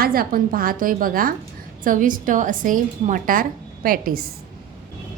आज आपण पाहतोय बघा चविष्ट असे मटार पॅटीस.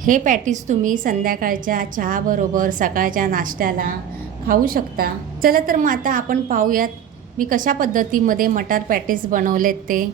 हे पॅटीस तुम्ही संध्याकाळच्या चहाबरोबर सकाळच्या नाश्त्याला खाऊ शकता. चला तर मग आता आपण पाहूयात मी कशा पद्धतीमध्ये मटार पॅटीस बनवलेत ते.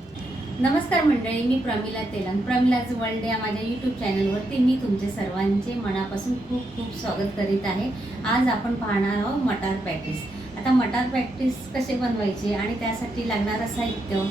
नमस्कार मंडळी मी प्रमिला तेलंग. प्रमिलाज वर्ल्ड या माझ्या यूट्यूब चॅनलवरती मी तुमचे सर्वांचे मनापासून खूप खूप स्वागत करीत आहे. आज आपण पाहणार आहोत मटार पॅटीस. आता मटार पॅटीस कसे बनवायचे आणि त्यासाठी लागणारं साहित्य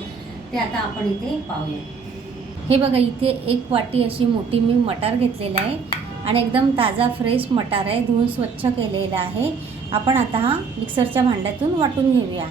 ते आता आपण इथे पाहूया. हे बघा इथे एक वाटी अशी मोठी मी मटार घेतलेला आहे आणि एकदम ताजा फ्रेश मटार आहे. धुवून स्वच्छ केलेला आहे. आपण आता हा मिक्सरच्या भांड्यातून वाटून घेऊया.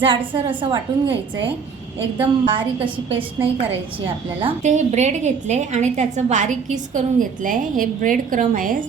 जाडसर असं वाटून घ्यायचं आहे एकदम बारीक अशी पेस्ट नाही करायची आपल्याला. ते हे ब्रेड घेतले आणि त्याचं बारीक किस करून घेतलं आहे हे ब्रेड क्रम आहे.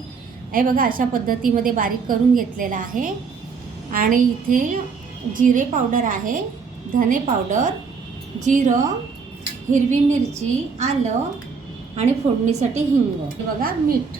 हे बघा अशा पद्धतीमध्ये बारीक करून घेतलेलं आहे. आणि इथे जिरे पावडर आहे. धने पावडर. जिरं हिरवी मिरची आलं आणि फोडणीसाठी हिंग. हे बघा मीठ.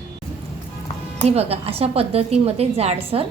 हे बघा अशा पद्धतीमध्ये जाडसर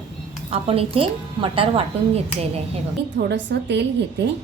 आपण इथे मटार वाटून घेतलेले आहे. हे बघा. मी थोडंसं तेल घेते.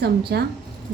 चमचा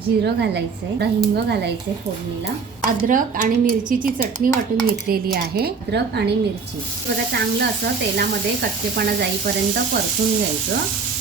जिरं घालायचं आहे हिंग घालायचं आहे फोडणीला. अद्रक आणि मिरचीची चटणी वाटून घेतलेली आहे. अद्रक आणि मिरची. बघा चांगलं असं तेलामध्ये कच्चेपणा जाईपर्यंत परतून घ्यायचं.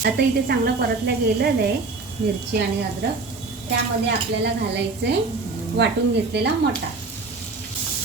आता इथे चांगलं परतल्या गेलेलं आहे. मिरची आणि अद्रक. त्यामध्ये आपल्याला घालायचं आहे वाटून घेतलेला मटार.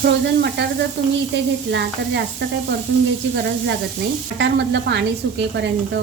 फ्रोझन मटार जर तुम्ही इथे घेतला तर जास्त काही परतून घ्यायची गरज लागत नाही. मटारमधलं पाणी सुकेपर्यंत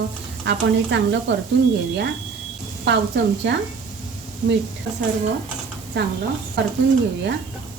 आपण हे चांगलं परतून घेऊया. पाव चमचा मीठ सर्व चांगलं परतून घेऊया.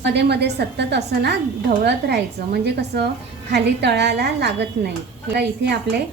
मध्ये मध्ये सतत असं ना ढवळत राहायचं म्हणजे कसं खाली तळाला लागत नाही. इथे आपले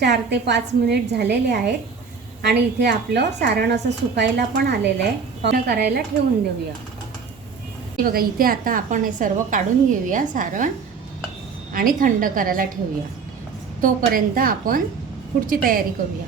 चार ते पाच मिनिट झालेले आहेत. आणि इथे आपलं सारण असं सुकायला पण आलेलं आहे. पूर्ण करायला ठेवून देऊया. हे बघा इथे आता आपण हे सर्व काढून घेऊया सारण आणि थंड करायला ठेवूया. तोपर्यंत आपण पुढची तयारी करूया.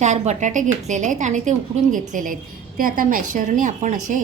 चार बटाटे घेतलेले आहेत आणि ते उकडून घेतलेले आहेत. ते आता मॅशरने आपण असे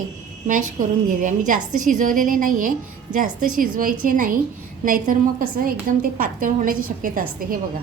मॅश करून घेऊया. मी जास्त शिजवलेले नाही आहे जास्त शिजवायचे नाही. नाहीतर मग कसं एकदम ते पातळ होण्याची शक्यता असते. हे बघा.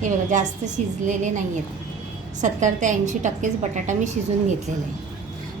हे बघा जास्त शिजलेले नाही आहेत सत्तर ते ऐंशी टक्केच बटाटा मी शिजून घेतलेला आहे.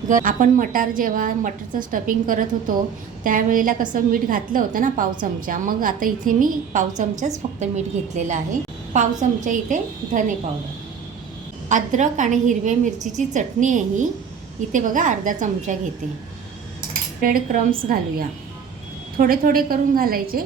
ग आपण मटार जेव्हा मटरचं स्टफिंग करत होतो त्यावेळेला कसं मीठ घातलं होतं ना पाव चमचा. मग आता इथे मी पाव चमचाच फक्त मीठ घेतलेलं आहे. पाव चमचा इथे धने पावडर अद्रक आणि हिरव्या मिरचीची चटणी आहे ही. इथे बघा अर्धा चमचा घेते. ब्रेड क्रम्स घालूया. थोडे थोडे करून घालायचे.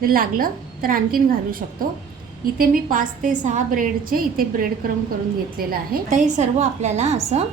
जर लागलं तर आणखीन घालू शकतो. इथे मी पाच ते सहा ब्रेडचे इथे ब्रेड क्रम करून घेतलेलं आहे. आता हे सर्व आपल्याला असं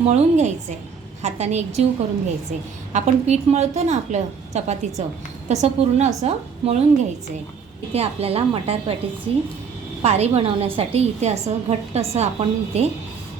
मळून घ्यायचं आहे हाताने एकजीव करून घ्यायचं आहे आपण पीठ मळतो ना आपलं चपातीचं तसं पूर्ण असं मळून घ्यायचं आहे इथे आपल्याला मटार पॅटीची पारी बनवण्यासाठी इथे असं घट्ट असं आपण इथे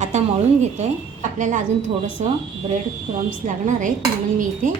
आता मळून घेतो आहे आपल्याला अजून थोडंसं ब्रेड क्रम्स लागणार आहेत म्हणून मी इथे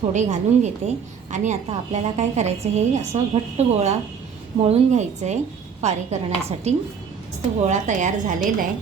थोडे घालून घेते. आणि आता आपल्याला काय करायचं हे असं घट्ट गोळा मळून घ्यायचं आहे पारी करण्यासाठी. मस्त गोळा तयार झालेला आहे.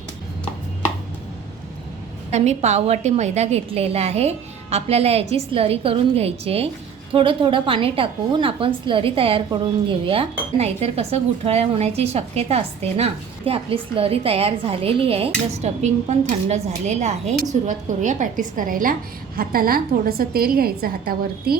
आता मी पाववाटी मैदा घेतलेला आहे. आपल्याला याची स्लरी करून घ्यायची आहे. थोडं थोडं पाणी टाकून आपण स्लरी तयार करून घेऊया. नाहीतर कसं गुठळ्या होण्याची शक्यता असते ना. ते आपली स्लरी तयार झालेली आहे. तर स्टफिंग पण थंड झालेलं आहे. सुरुवात करूया प्रॅक्टिस करायला. हाताला थोडंसं तेल घ्यायचं हातावरती.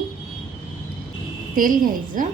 तेल घ्यायचं.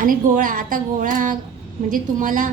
आणि गोळा आता गोळा म्हणजे तुम्हाला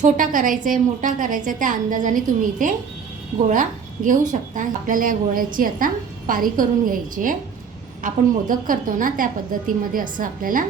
छोटा करायचा आहे मोठा करायचा आहे त्या अंदाजाने तुम्ही इथे गोळा घेऊ शकता. आपल्याला या गोळ्याची आता पारी करून घ्यायची आहे. आपण मोदक करतो ना त्या पद्धतीमध्ये असं आपल्याला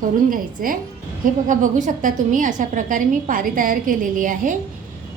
करून घ्यायचं आहे हे बघा बघू शकता तुम्ही अशा प्रकारे मी पारी तयार केलेली आहे.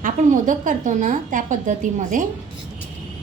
आपण मोदक करतो ना त्या पद्धतीमध्ये.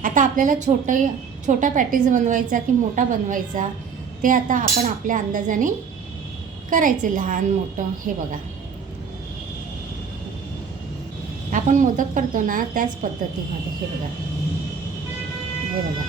आता आपल्याला छोटं छोटा पॅटीज बनवायचा की मोठा बनवायचा ते आता आपण आपल्या अंदाजाने करायचे लहान मोठं हे बघा. आपण मोदक करतो ना त्याच पद्धतीमध्ये हे बघा. हे बघा.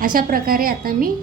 अशा प्रकारे आता मी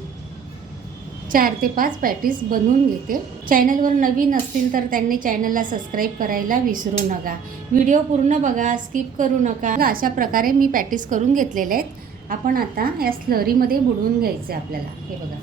चार ते पाच पॅटीस बनवून घेते. चॅनलवर नवीन असतील तर त्यांनी चॅनलला सबस्क्राईब करायला विसरू नका. व्हिडिओ पूर्ण बघा स्किप करू नका. अशा प्रकारे मी पॅटीस करून घेतलेले आहेत. आपण आता या स्लरीमध्ये बुडवून घ्यायचे आपल्याला. हे बघा.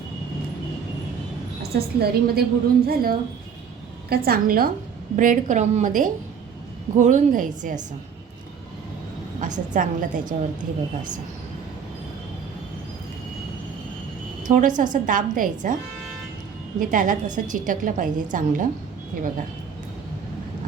असं स्लरीमध्ये बुडून झालं का चांगलं ब्रेड क्रममध्ये घोळून घ्यायचे असं. असं चांगलं त्याच्यावरती बघा असं. थोडंसं असं दाब द्यायचा म्हणजे त्याला तसं चिटकलं पाहिजे चांगलं. हे बघा.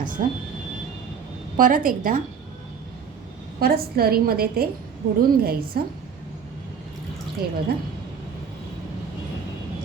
असं. परत एकदा परत स्लरीमध्ये ते बुडून घ्यायचं. हे बघा.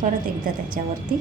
परत एकदा त्याच्यावरती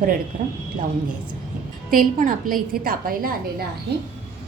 ब्रेड क्रम लावून घ्यायचं तेल पण आपलं इथे तापायला आलेलं आहे.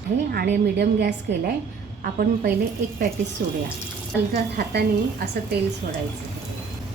हे आणि मिडियम गॅस केला आहे आपण पहिले एक पॅटीस सोडूया. हलका हाताने असं तेल सोडायचं.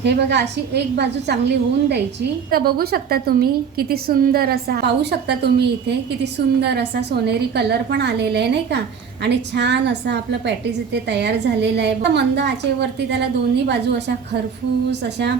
हे बघा अशी एक बाजू चांगली होऊन द्यायची. तर बघू शकता तुम्ही किती सुंदर असा पाहू शकता तुम्ही इथे किती सुंदर असा सोनेरी कलर पण आलेला आहे नाही का? आणि छान असा आपलं पॅटीस इथे तयार झालेला आहे. मंद आचेवरती त्याला दोन्ही बाजू अशा खरफूस अशा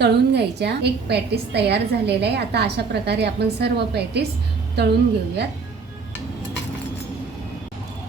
तळून घ्यायच्या. एक पॅटीस तयार झालेलं आहे. आता अशा प्रकारे आपण सर्व पॅटीस तळून घेऊयात.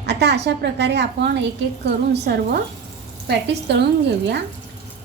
आता अशा प्रकारे आपण एक एक करून सर्व पॅटीस तळून घेऊया.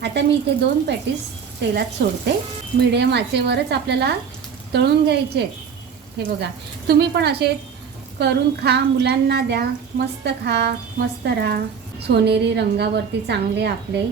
आता मी इथे दोन पॅटीस तेलात सोडते. मिडियम आचेवरच आपल्याला तळून घ्यायचे आहेत. हे बघा. तुम्ही पण असे करून खा. मुलांना द्या. मस्त खा. मस्त राहा. सोनेरी रंगावरती चांगले आपले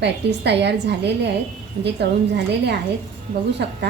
पॅटीस तयार झालेले आहेत. म्हणजे तळून झालेले आहेत. बघू शकता.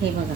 हे बघा.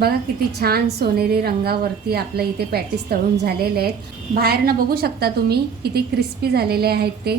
बघा किती छान सोनेरी रंगावरती आपलं इथे पॅटीस तळून झालेले आहेत. बाहेरनं बघू शकता तुम्ही किती क्रिस्पी झालेले आहेत ते.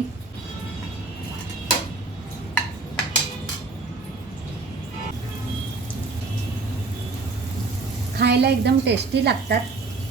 खायला एकदम टेस्टी लागतात.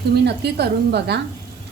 तुम्ही नक्की करून बघा.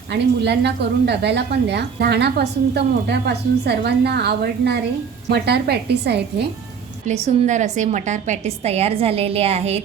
आणि मुलांना करून डब्याला पण द्या. लहानापासून तर मोठ्यापासून सर्वांना आवडणारे मटार पॅटीस आहेत हे. आपले सुंदर असे मटार पॅटीस तयार झालेले आहेत.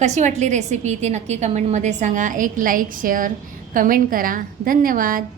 कशी वाटली रेसिपी ती नक्की कमेंटमध्ये सांगा. एक लाईक शेअर कमेंट करा. धन्यवाद.